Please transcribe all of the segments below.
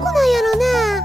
子なんやろね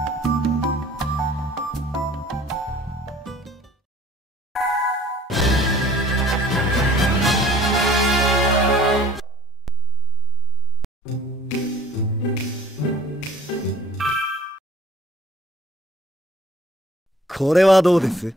これはどうです？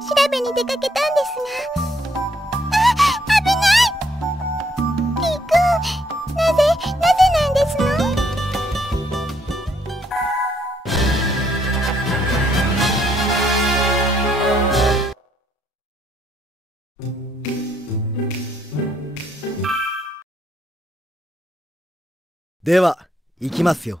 では、行きますよ。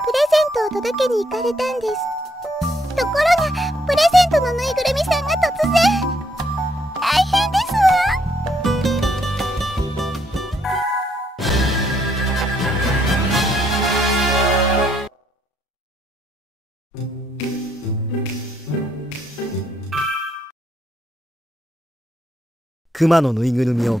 熊のぬいぐるみを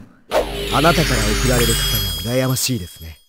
あなたから贈られる方が羨ましいですね。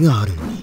があるの。に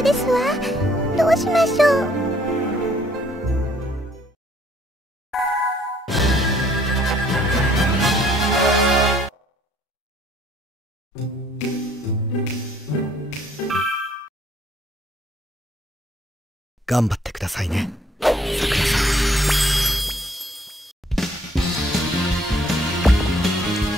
そうですわ。どうしましょう。頑張ってくださいね。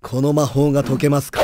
この魔法が解けますか？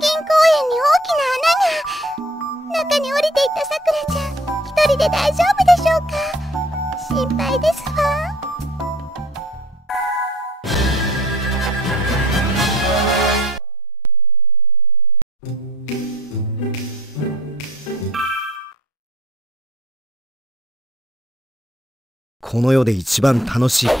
この世で一番楽しい。こと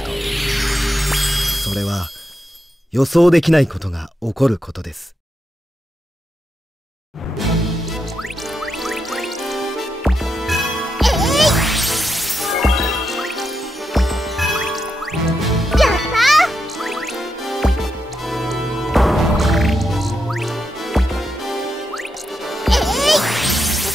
それは予想できないことが起こることです。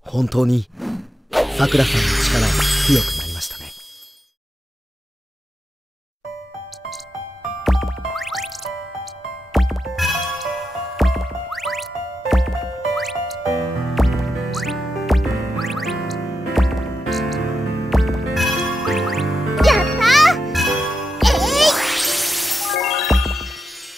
本当にさくらさんの力を強く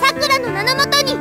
さくらの名のもとに。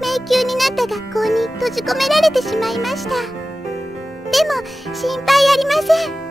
迷宮になった学校に閉じ込められてしまいました。でも心配ありません。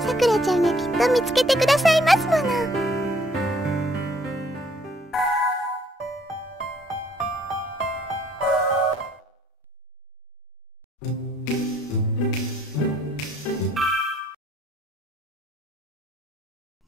さくらちゃんがきっと見つけてくださいますもの。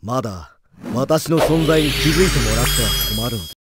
まだ。私の存在に気づいてもらっては困るので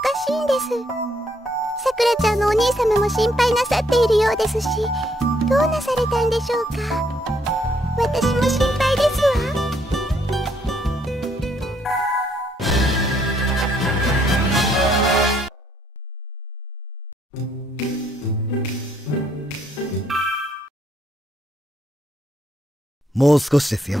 もう少しですよ。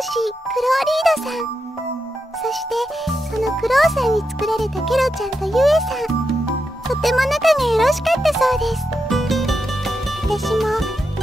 師クローリーダさん。そしてそのクローさんに作られたケロちゃんとユエさん。とても仲がよろしかったそうです。私も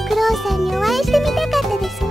クローさんにお会いしてみたかったですわ。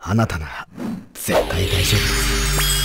あなたなら絶対大丈夫。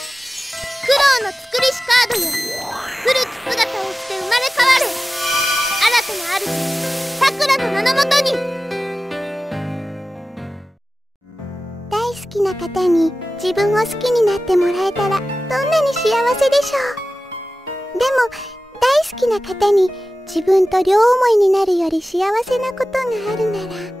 手に自分と両思いになるより幸せなことがあるなら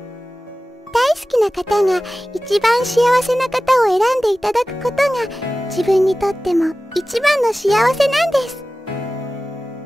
大好きな方が一番幸せな方を選んでいただくことが自分にとっても一番の幸せなんです。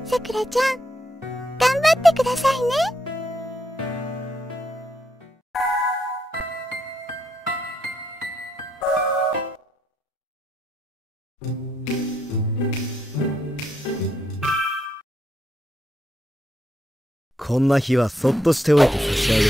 さくらちゃん頑張ってくださいね。こんな日はそっとしておいて差し上げたい。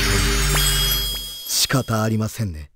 仕方ありませんね。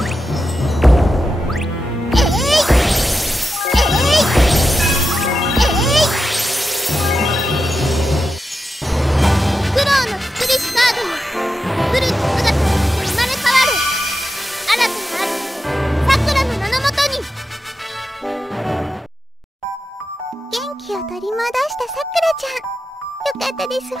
ですわ。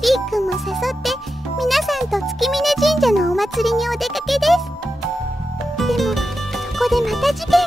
りーくんも誘って皆さんと月峰神社のお祭りにお出かけです。でもそこでまた事件が。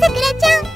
さくらちゃん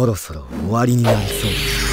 そろそろ終わりになりそうです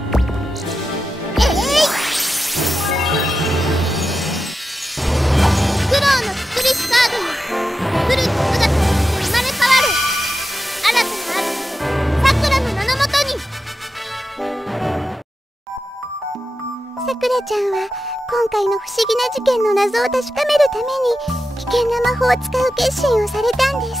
使う決心をされたんです。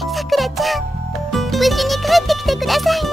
さくらちゃん無事に帰ってきてくださいね。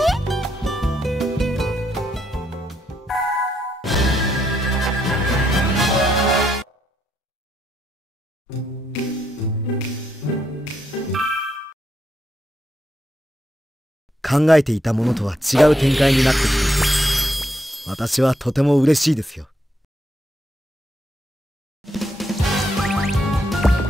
考えていたものとは違う展開になってきていて私はとても嬉しいですよ。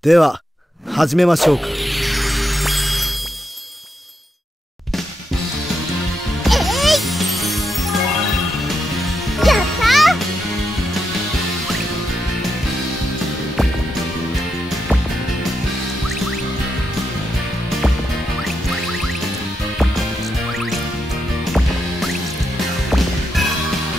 では始めましょうか。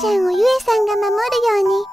ちゃんをゆえさんが守るように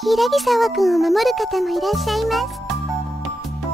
柊沢君を守る方もいらっしゃいます。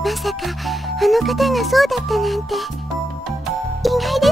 まさかあの方がそうだったなんて。意外です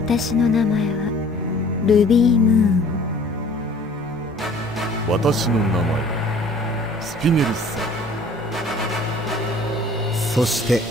私の名前はルビームーン。私の名前はスピネルスそして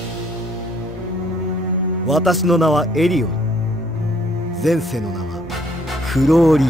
私の名はエリオル前世の名はクローリー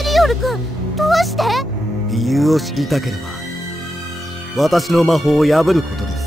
エリオル君どうして？ド理由を知りたければ私の魔法を破ることです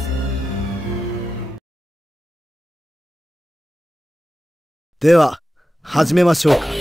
では始めましょうか。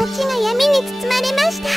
街が闇に包まれました。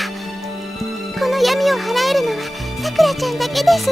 この闇を払えるのはさくらちゃんだけです。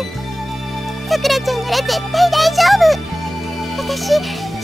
さくらちゃんなら絶対大丈夫。私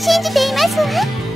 信じていますわ。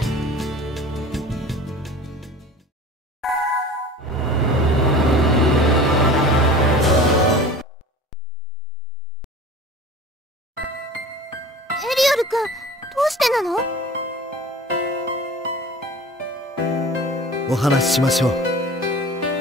話ししましょう。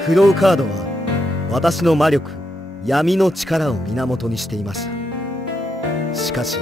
クロウカードは私の魔力闇の力を源にしていました。しかし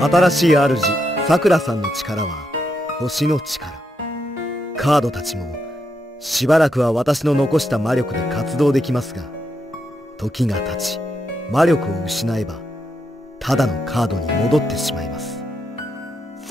新しい主さくらさんの力は星の力。カードたちもしばらくは私の残した魔力で活動できますが時が経ち魔力を失えばただのカードに戻ってしまいます。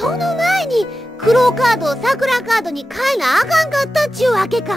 その前にクローカードをサクラカードに変えなあかんかったっちゅうわけか。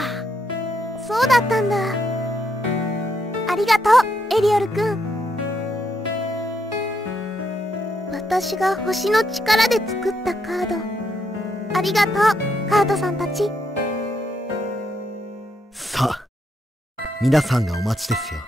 そうだったんだ。ありがとうエリオル君私が星の力で作ったカード。ありがとうカードさんたち。さあ皆さんがお待ちですよ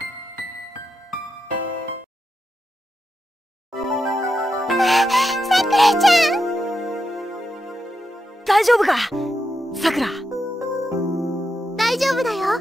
丈夫か？さくら。大丈夫だよ。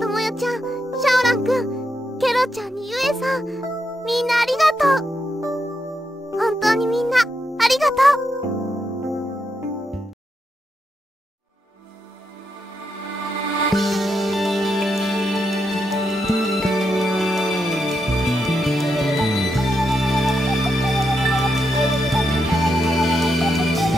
ともよちゃんシャオランくんケロちゃんにゆえさんみんなありがとう。